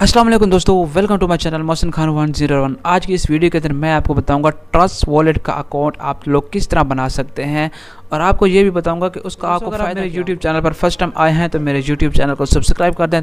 वालेकुम दोस्तों welcome to my channel Mohsin Khan one zero one आज की इस वीडियो के अंदर मैं आपको बताऊँगा ट्रस्ट वॉलेट का अकाउंट आप लोग किस तरह बना सकते हैं और आपको ये भी बताऊँगा कि उसका आपको अगर मेरे यूट्यूब चैनल पर। फ़र्स्ट टाइम आए हैं तो मेरे यूट्यूब चैनल को सब्सक्राइब कर दें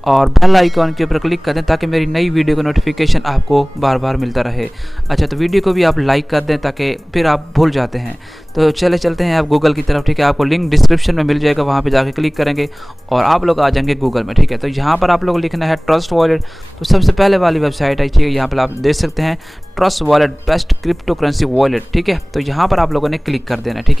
और बेल आइकॉन के ऊपर क्लिक कर दें ताकि मेरी नई वीडियो का नोटिफिकेशन आपको बार बार मिलता रहे। अच्छा तो वीडियो को भी आप लाइक कर दें ताकि फिर आप भूल जाते हैं। तो चले चलते हैं आप गूगल की तरफ़ ठीक है? आपको लिंक डिस्क्रिप्शन में मिल जाएगा वहाँ पर जाके क्लिक करेंगे और आप लोग आ जाएँगे गूगल में ठीक है? तो यहाँ पर आप लोग लिखना है ट्रस्ट वॉलेट तो सबसे पहले वाली वेबसाइट है ठीक है यहाँ पर आप देख सकते हैं Trust Wallet best cryptocurrency wallet ठीक है? तो यहाँ पर आप लोगों ने क्लिक कर देना ठीक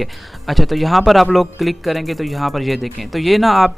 है? अच्छा तो यहाँ पर आप लोग क्लिक करेंगे तो यहाँ पर ये देखें। तो ये ना आप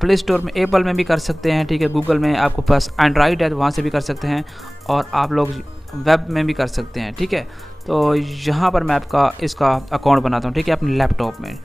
प्ले स्टोर में एप्पल में भी कर सकते हैं, ठीक है? गूगल में आपको पास एंड्रॉइड है तो वहाँ से भी कर सकते हैं और आप लोग वेब में भी कर सकते हैं, ठीक है? तो यहाँ पर मैं आपका, इसका अकाउंट बनाता हूँ, ठीक है? अपने लैपटॉप में।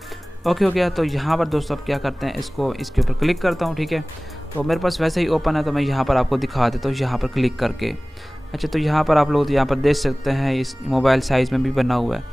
ओके हो गया। तो यहाँ पर दोस्तों आप क्या करते हैं, इसको, इसके ऊपर क्लिक करता हूँ, ठीक है? तो मेरे पास वैसे ही ओपन है तो मैं यहाँ पर आपको दिखा देता हूँ, यहाँ पर क्लिक करके। अच्छा तो यहाँ पर आप लोग यहाँ पर देख सकते हैं, इस मोबाइल साइज़ में भी बना हुआ है,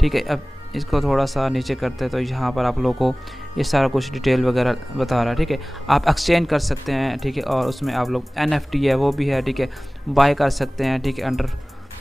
ठीक है? अब इसको थोड़ा सा नीचे करते हैं तो यहाँ पर आप लोगों को ये सारा कुछ डिटेल वगैरह बता रहा है, ठीक है? आप एक्सचेंज कर सकते हैं, ठीक है? और उसमें आप लोग एनएफटी है, वो भी है, ठीक है? बाय कर सकते हैं, ठीक है? अंडर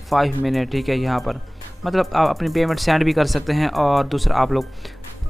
फाइव मिनट ठीक है? यहाँ पर मतलब आप अपनी पेमेंट सेंड भी कर सकते हैं और दूसरा आप लोग,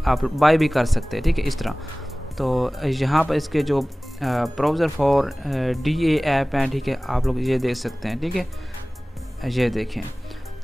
आप बाय भी कर सकते हैं, ठीक है? इस तरह। तो यहाँ पर इसके जो ब्राउज़र फॉर डी ऐप हैं, ठीक है? आप लोग ये देख सकते हैं, ठीक है? ये देखें।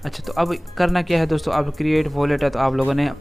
अच्छा तो अब करना क्या है दोस्तों? अब क्रिएट वॉलेट है तो आप लोगों ने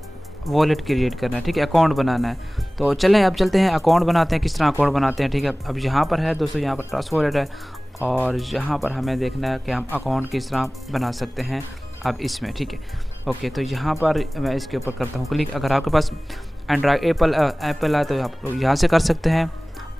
वॉलेट क्रिएट करना है, ठीक है? अकाउंट बनाना है। तो चलें, अब चलते हैं अकाउंट बनाते हैं, किस तरह अकाउंट बनाते हैं, ठीक है? अब यहाँ पर है दोस्तों, यहाँ पर ट्रस्ट वॉलेट है और यहाँ पर हमें देखना है कि हम अकाउंट किस तरह बना सकते हैं अब इसमें, ठीक है? ओके तो यहाँ पर मैं इसके ऊपर करता हूँ क्लिक अगर आपके पास एंड्रॉयड एप्पल एप्पल है तो आप लोग यहाँ से कर सकते हैं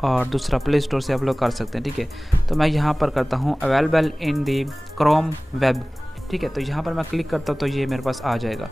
और दूसरा प्ले स्टोर से आप लोग कर सकते हैं, ठीक है? तो मैं यहाँ पर करता हूँ available in the Chrome web ठीक है तो यहाँ पर मैं क्लिक करता हूँ तो ये मेरे पास आ जाएगा।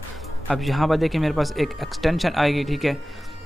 अब यहाँ पर देखिए मेरे पास एक एक्सटेंशन आएगी, ठीक है?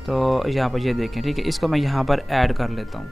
तो यहाँ पर ये देखें, ठीक है? इसको मैं यहाँ पर ऐड कर लेता हूँ।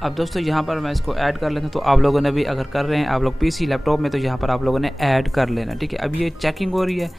अब दोस्तों, यहाँ पर मैं इसको ऐड कर लेता हूँ तो आप लोगों ने भी अगर कर रहे हैं, आप लोग पीसी लैपटॉप में तो यहाँ पर आप लोगों ने ऐड कर लेना, ठीक है? अब ये चेकिंग हो रही है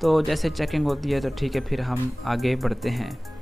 तो जैसे चेकिंग होती है तो ठीक है, फिर हम आगे बढ़ते हैं।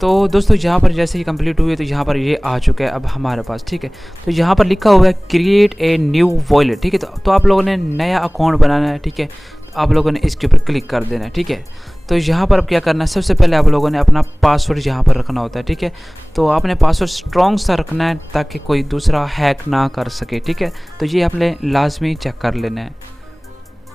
तो दोस्तों यहाँ पर जैसे ही कंप्लीट हुई तो यहाँ पर ये आ चुका है अब हमारे पास ठीक है? तो यहाँ पर लिखा हुआ है क्रिएट ए न्यू वॉलेट ठीक है? तो, तो आप लोगों ने नया अकाउंट बनाना है ठीक है? आप लोगों ने इसके ऊपर क्लिक कर देना है ठीक है? तो यहाँ पर अब क्या करना है सबसे पहले आप लोगों ने अपना पासवर्ड यहाँ पर रखना होता है ठीक है? तो आपने पासवर्ड स्ट्रॉन्ग सा रखना है ताकि कोई दूसरा हैक ना कर सके ठीक है? तो ये आपने लाजमी चेक कर लेना है।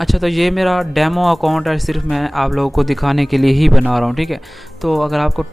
अच्छा तो ये मेरा डेमो अकाउंट है, सिर्फ़ मैं आप लोगों को दिखाने के लिए ही बना रहा हूँ, ठीक है? तो अगर आपको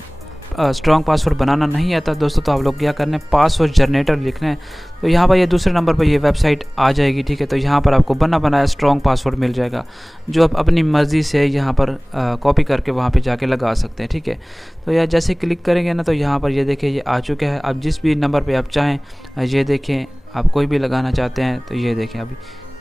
स्ट्रॉन्ग पासवर्ड बनाना नहीं आता दोस्तों तो आप लोग क्या करना है? पासवर्ड जनरेटर लिखना है। तो यहाँ पर ये दूसरे नंबर पर ये वेबसाइट आ जाएगी, ठीक है? तो यहाँ पर आपको बना, बनाया स्ट्रॉन्ग पासवर्ड मिल जाएगा, जो आप अपनी मर्ज़ी से यहाँ पर कॉपी करके वहाँ पे जाके लगा सकते हैं, ठीक है? तो यार जैसे क्लिक करेंगे ना तो यहाँ पर ये देखें ये आ चुका है। अब जिस भी नंबर पर आप चाहें ये देखें, आप कोई भी लगाना चाहते हैं तो ये देखें अभी।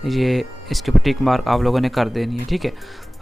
ये इसके ऊपर टिक मार्क आप लोगों ने कर देनी है, ठीक है?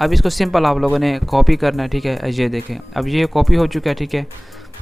अब इसको सिंपल आप लोगों ने कॉपी करना है, ठीक है? ये देखें। अब ये कॉपी हो चुका है, ठीक है?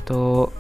तो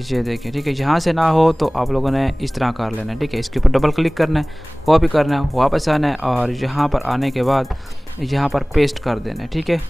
ये देखें, ठीक है? यहाँ से ना हो तो आप लोगों ने इस तरह कर लेना है, ठीक है? इसके ऊपर डबल क्लिक करना है कॉपी करना है, वापस आना है और यहाँ पर आने के बाद यहाँ पर पेस्ट कर देना है, ठीक है?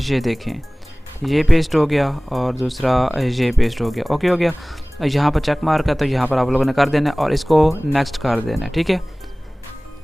ये देखें। ये पेस्ट हो गया और दूसरा ये पेस्ट हो गया। ओके हो गया। यहाँ पर चेक मार्क है तो यहाँ पर आप लोगों ने कर देना है और इसको नेक्स्ट कर देना है, ठीक है?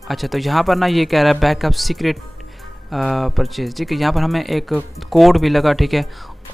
अच्छा तो यहाँ पर ना ये कह रहा है बैकअप सीक्रेट परचेज ठीक है? यहाँ पर हमें एक कोड भी लगा, ठीक है?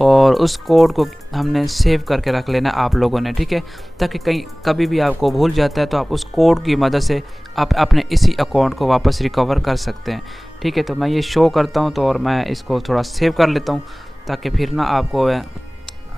और उस कोड को हमने सेव करके रख लेना आप लोगों ने, ठीक है? ताकि कहीं कभी भी आपको भूल जाता है तो आप उस कोड की मदद से आप अपने इसी अकाउंट को वापस रिकवर कर सकते हैं, ठीक है? तो मैं ये शो करता हूँ तो और मैं इसको थोड़ा सेव कर लेता हूँ, ताकि फिर ना आपको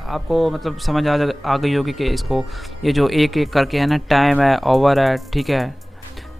आपको मतलब समझ आ आ गई होगी कि इसको ये जो एक एक करके है ना टाइम है ओवर है, ठीक है?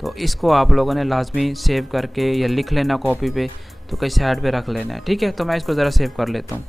तो इसको आप लोगों ने लाजमी सेव करके या लिख लेना कॉपी पे तो कहीं साइड पे रख लेना है, ठीक है? तो मैं इसको ज़रा सेव कर लेता हूँ।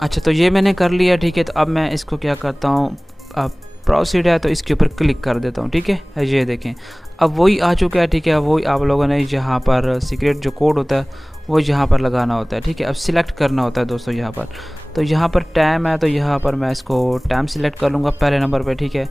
अच्छा तो ये मैंने कर लिया, ठीक है? तो अब मैं इसको क्या करता हूँ, अब प्रोसीड है तो इसके ऊपर क्लिक कर देता हूँ, ठीक है? ये देखें, अब वही आ चुका है, ठीक है? वही आप लोगों ने यहाँ पर सीक्रेट जो कोड होता है, वो यहाँ पर लगाना होता है, ठीक है? अब सिलेक्ट करना होता है दोस्तों यहाँ पर। तो यहाँ पर टाइम है तो यहाँ पर मैं इसको टाइम सिलेक्ट कर लूँगा पहले नंबर पर ठीक है?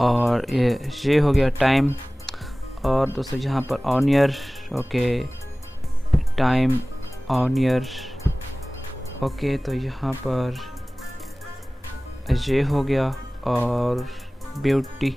और ये ये हो गया टाइम। और दोस्तों यहाँ पर ऑन ईयर ओके, टाइम, ऑनियर, ओके तो यहाँ पर ये हो गया और ब्यूटी।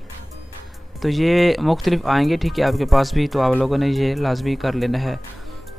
तो ये मुख्तलिफ़ आएँगे, ठीक है, आपके पास भी तो आप लोगों ने ये लाजमी कर लेना है।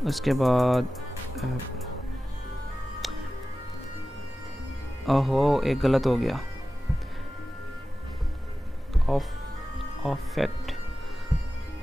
उसके बाद ओहो, एक गलत हो गया। ऑफ़ ऑफेक्ट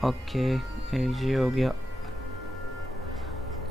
ओके ये हो गया।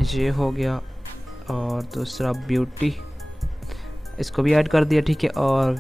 ये हो गया। और दूसरा ब्यूटी इसको भी ऐड कर दिया, ठीक है? और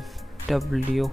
डब्ल्यू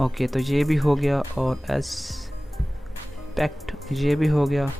ओके तो ये भी हो गया और एस पैक्ट ये भी हो गया।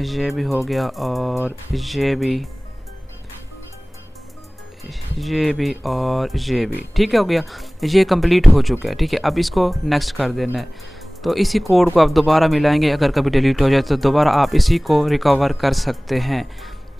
ये भी हो गया और ये भी ये भी और ये भी ठीक है, हो गया। ये कंप्लीट हो चुका है। ठीक है, अब इसको नेक्स्ट कर देना है। तो इसी कोड को आप दोबारा मिलाएँगे। अगर कभी डिलीट हो जाए तो दोबारा आप इसी को रिकवर कर सकते हैं।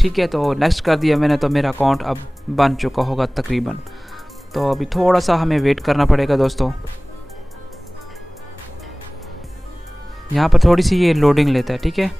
ठीक है तो नेक्स्ट कर दिया मैंने तो मेरा अकाउंट अब बन चुका होगा तकरीबन। तो अभी थोड़ा सा हमें वेट करना पड़ेगा दोस्तों। यहाँ पर थोड़ी सी ये लोडिंग लेता है। ठीक है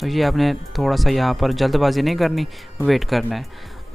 तो ये आपने थोड़ा सा यहाँ पर जल्दबाजी नहीं करनी वेट करना है।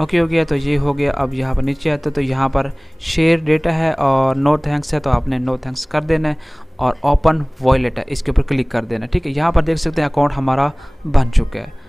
ओके हो गया तो ये हो गया। अब यहाँ पर नीचे आता तो यहाँ पर शेयर डेटा है और नो थैंक्स है तो आपने नो थैंक्स कर देना है और ओपन वॉलेट है, इसके ऊपर क्लिक कर देना ठीक है? यहाँ पर देख सकते हैं अकाउंट हमारा बन चुका है।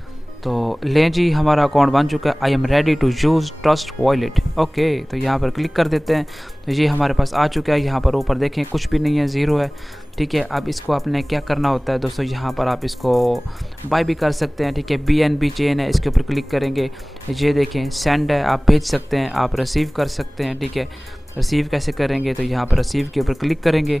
तो लें जी, हमारा अकाउंट बन चुका है। I am ready to use Trust Wallet okay तो यहाँ पर क्लिक कर देते हैं। तो ये हमारे पास आ चुका है। यहाँ पर ऊपर देखें, कुछ भी नहीं है ज़ीरो है। ठीक है, अब इसको आपने क्या करना होता है दोस्तों, यहाँ पर आप इसको बाय भी कर सकते हैं, ठीक है बी एन बी चेन है, इसके ऊपर क्लिक करेंगे। ये देखें सेंड है, आप भेज सकते हैं, आप रिसीव कर सकते हैं, ठीक है रिसीव कैसे करेंगे तो यहाँ पर रिसीव के ऊपर क्लिक करेंगे।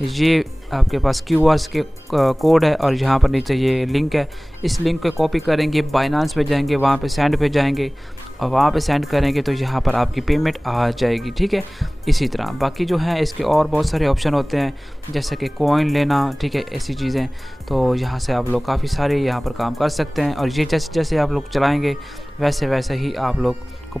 ये आपके पास क्यू आर के कोड है और यहाँ पर नीचे ये लिंक है। इस लिंक को कॉपी करेंगे बाइनांस पे जाएँगे, वहाँ पे सेंड पे जाएँगे। और वहाँ पे सेंड करेंगे तो यहाँ पर आपकी पेमेंट आ जाएगी, ठीक है? इसी तरह। बाकी जो है, इसके और बहुत सारे ऑप्शन होते हैं, जैसे कि कोइन लेना, ठीक है, ऐसी चीज़ें। तो यहाँ से आप लोग काफ़ी सारे यहाँ पर काम कर सकते हैं और ये जैसे जैसे आप लोग चलाएँगे, वैसे वैसे ही आप लोग को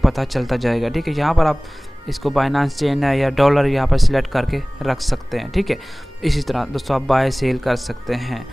पता चलता जाएगा, ठीक है? यहाँ पर आप इसको बाइनांस चेन है या डॉलर यहाँ पर सिलेक्ट करके रख सकते हैं, ठीक है? इसी तरह दोस्तों आप बाय सेल कर सकते हैं।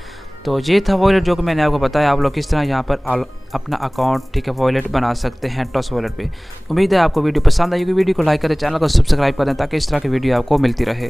तो ये था वॉलेट जो कि मैंने आपको बताया। आप लोग किस तरह यहाँ पर अपना अकाउंट ठीक है वॉलेट बना सकते हैं टॉस वॉलेट पे। उम्मीद है आपको वीडियो पसंद आई आएगी वीडियो को लाइक करें, चैनल को सब्सक्राइब करें ताकि इस तरह की वीडियो आपको मिलती रहे।